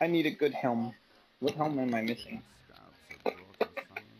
I need a good helm. What helm am I missing?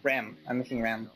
Ram. I'm missing Ram.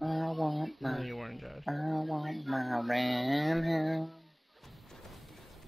I want my. No, you weren't, Josh. I want my Ram helm.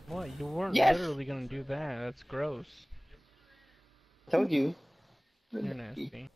What? You weren't Yes! literally gonna do that. That's gross. Told you. You're nasty.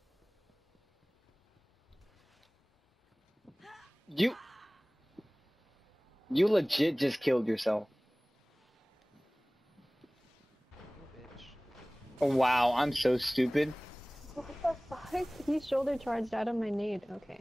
You. You legit just killed yourself. bitch. Oh, wow, I'm so stupid. What the fuck? He shoulder charged out of my nade. Okay.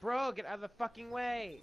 Bro, get out of the fucking way!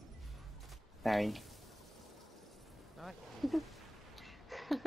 Sorry. Not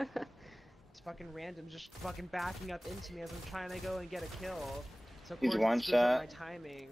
It's fucking random, just fucking backing up into me as I'm trying to go and get a kill. So of He's course it one shot. my timing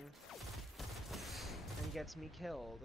and gets me killed.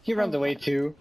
He runs oh away too.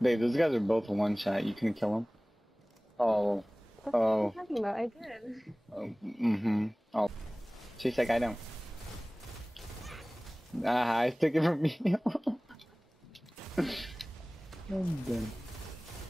Babe, those guys are both one shot. You can kill them. Oh. What Oh. are you talking about? I did. oh mm-hmm. Oh. She's like, I don't. Ah, I took it from me. I'm done.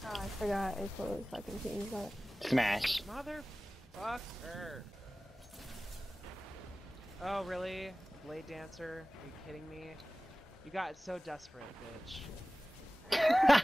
Oh, I forgot. I totally fucking changed that. Smash. Motherfucker! Oh, really? Blade Dancer? Are you kidding me? You got so desperate, bitch.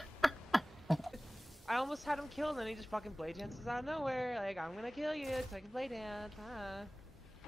I almost had him killed, and then he just fucking blade dances out of nowhere. Like, I'm gonna kill you so I can blade dance. Ah.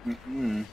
Mm-mm.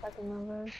Fucking love it.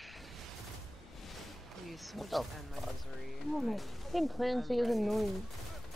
Please, so What just the end my misery. Oh my I'm- fucking Clancy is ready. annoying.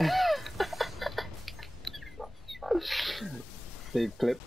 Save clip.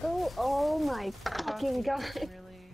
Go. Oh my fucking god. Really?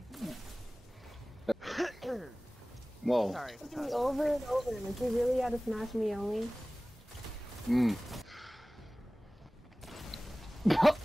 Whoa. Sorry. Over and over. Like, you really had to smash me only. Mm.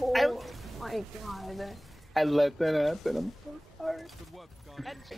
Oh my god. I let that happen. I'm so sorry. Good work.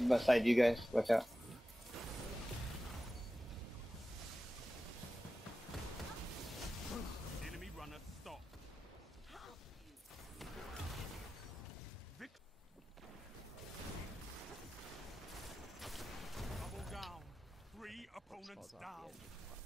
Beside you guys, watch out.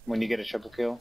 When you get a triple kill.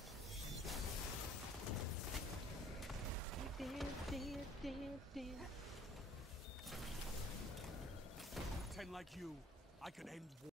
Ten like you, I can end war.